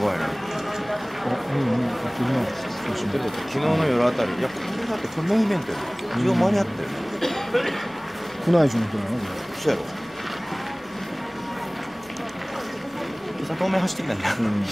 ごいな。うんうんあ昨日ってこと昨日の夜あたり。いやこれだってこれノイベントやな一応間に合ったよね。宮内庁のゃなのこそうやろ。今朝透走ってきたんだ、れうん。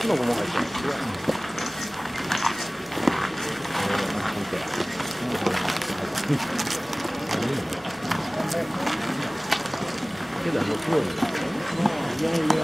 木のゴマ入ってるけどあの黒いのいやいやいや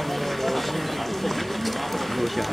どうしよう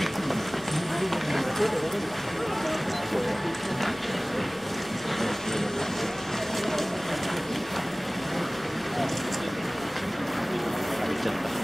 system